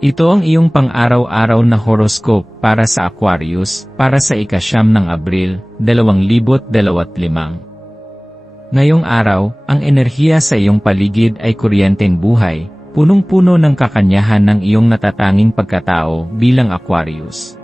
Ito ang iyong pang-araw-araw na horoscope para sa Aquarius, para sa ikasyam ng Abril, 2025. Ngayong araw, ang enerhiya sa iyong paligid ay kuryenteng buhay, punong-puno ng kakanyahan ng iyong natatanging pagkatao bilang Aquarius.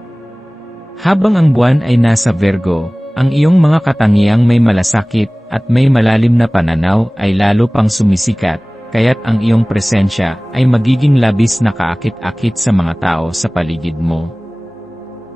Habang ang buwan ay nasa Virgo, ang iyong mga katangiang may malasakit at may malalim na pananaw ay lalo pang sumisikat, kaya't ang iyong presensya ay magiging labis na kaakit-akit sa mga tao sa paligid mo.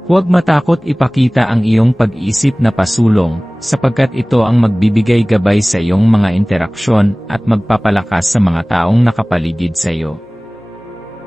Huwag matakot ipakita ang iyong pag-iisip na pasulong, sapagkat ito ang magbibigay gabay sa iyong mga interaksyon at magpapalakas sa mga taong nakapaligid sa iyo.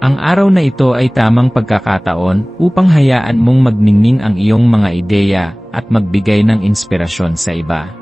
Ang araw na ito ay tamang pagkakataon upang hayaan mong magningning ang iyong mga ideya at magbigay ng inspirasyon sa iba.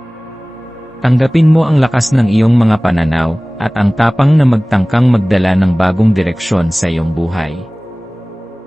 Tanggapin mo ang lakas ng iyong mga pananaw, at ang tapang na magtangkang magdala ng bagong direksyon sa iyong buhay.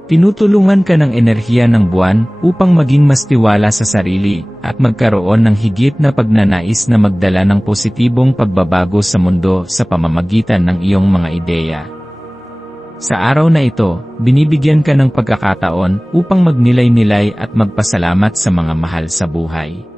Tinutulungan ka ng enerhiya ng buwan upang maging mas tiwala sa sarili, at magkaroon ng higit na pagnanais na magdala ng positibong pagbabago sa mundo sa pamamagitan ng iyong mga ideya. Sa araw na ito, binibigyan ka ng pagkakataon upang magnilay-nilay at magpasalamat sa mga mahal sa buhay.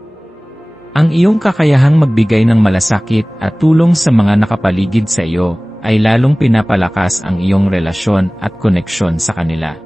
Ang iyong kakayahang magbigay ng malasakit at tulong sa mga nakapaligid sa iyo, ay lalong pinapalakas ang iyong relasyon at koneksyon sa kanila.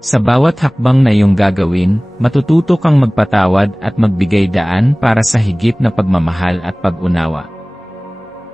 Sa bawat hakbang na iyong gagawin, matututo kang magpatawad at magbigay daan para sa higit na pagmamahal at pag-unawa.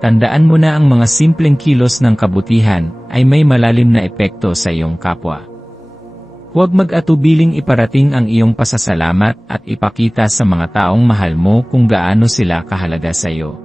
Tandaan mo na ang mga simpleng kilos ng kabutihan ay may malalim na epekto sa iyong kapwa. Huwag mag-atubiling iparating ang iyong pasasalamat at ipakita sa mga taong mahal mo kung gaano sila kahalaga sa iyo.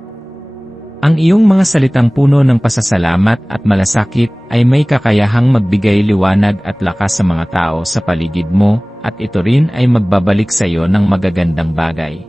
Ang iyong mga salitang puno ng pasasalamat at malasakit ay may kakayahang magbigay liwanag at lakas sa mga tao sa paligid mo, at ito rin ay magbabalik sa iyo ng magagandang bagay.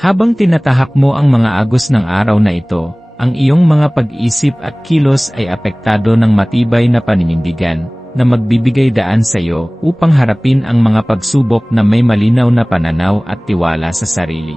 Habang tinatahak mo ang mga agos ng araw na ito, ang iyong mga pag-isip at kilos ay apektado ng matibay na paninindigan, na magbibigay daan sa iyo upang harapin ang mga pagsubok na may malinaw na pananaw at tiwala sa sarili.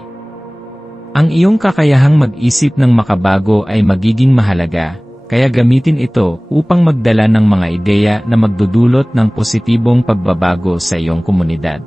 Ang iyong kakayahang mag-isip ng makabago ay magiging mahalaga, kaya gamitin ito upang magdala ng mga ideya na magdudulot ng positibong pagbabago sa iyong komunidad.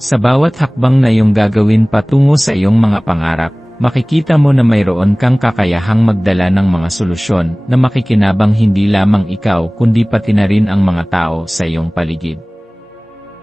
Sa bawat hakbang na iyong gagawin patungo sa iyong mga pangarap, makikita mo na mayroon kang kakayahang magdala ng mga solusyon na makikinabang hindi lamang ikaw kundi pati na rin ang mga tao sa iyong paligid.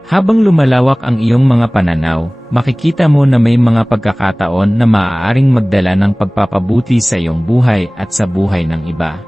Habang lumalawak ang iyong mga pananaw, makikita mo na may mga pagkakataon na maaaring magdala ng pagpapabuti sa iyong buhay at sa buhay ng iba.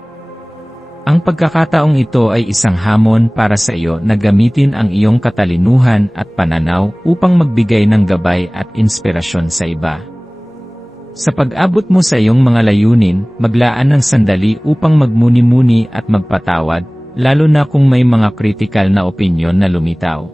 Ang pagkakataong ito ay isang hamon para sa iyo na gamitin ang iyong katalinuhan at pananaw upang magbigay ng gabay at inspirasyon sa iba. Sa pag-abot mo sa iyong mga layunin, maglaan ng sandali upang magmuni-muni at magpatawad, lalo na kung may mga kritikal na opinyon na lumitaw.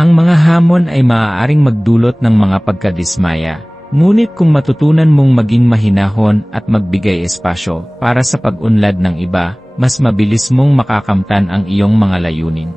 Ang mga hamon ay maaaring magdulot ng mga pagkadismaya, ngunit kung matutunan mong maging mahinahon at magbigay espasyo para sa pag-unlad ng iba, mas mabilis mong makakamtan ang iyong mga layunin.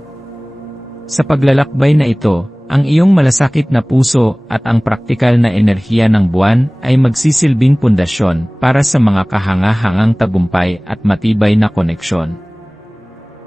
Sa paglalakbay na ito, ang iyong malasakit na puso at ang praktikal na enerhiya ng buwan ay magsisilbing pundasyon para sa mga kahangahangang tagumpay at matibay na koneksyon.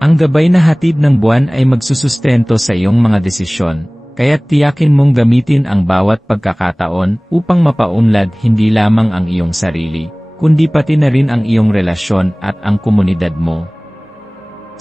Ang gabay na hatid ng buwan ay magsusustento sa iyong mga desisyon, kaya tiyakin mong gamitin ang bawat pagkakataon upang mapaunlad hindi lamang ang iyong sarili, kundi pati na rin ang iyong relasyon at ang komunidad mo.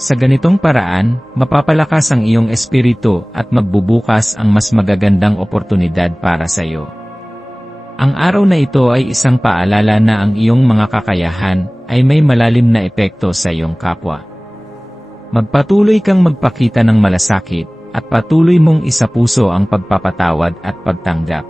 Sa ganitong paraan, mapapalakas ang iyong espiritu at magbubukas ang mas magagandang oportunidad para sa iyo. Ang araw na ito ay isang paalala na ang iyong mga kakayahan ay may malalim na epekto sa iyong kapwa. Magpatuloy kang magpakita ng malasakit at patuloy mong isapuso ang pagpapatawad at pagtanggap.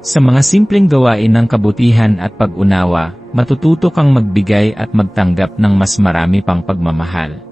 Sa mga simpleng gawain ng kabutihan at pag-unawa, matututo kang magbigay at magtanggap ng mas marami pang pagmamahal.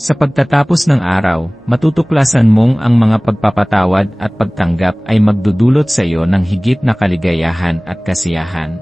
Sa pagtatapos ng araw, matutuklasan mong ang mga pagpapatawad at pagtanggap ay magdudulot sa iyo ng higit na kaligayahan at kasiyahan.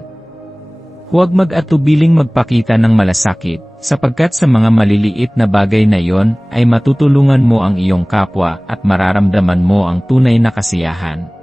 Huwag mag-atubiling magpakita ng malasakit, sapagkat sa mga maliliit na bagay na iyon ay matutulungan mo ang iyong kapwa at mararamdaman mo ang tunay na kasiyahan.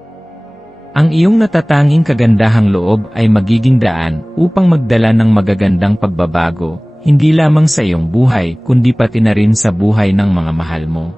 Ang iyong natatanging kagandahang loob ay magiging daan upang magdala ng magagandang pagbabago, hindi lamang sa iyong buhay kundi pati na rin sa buhay ng mga mahal mo.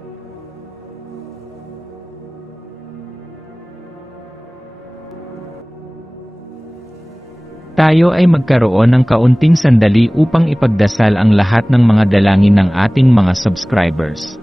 Tayo ay magkaroon ng kaunting sandali upang ipagdasal ang lahat ng mga dalangin ng ating mga subscribers,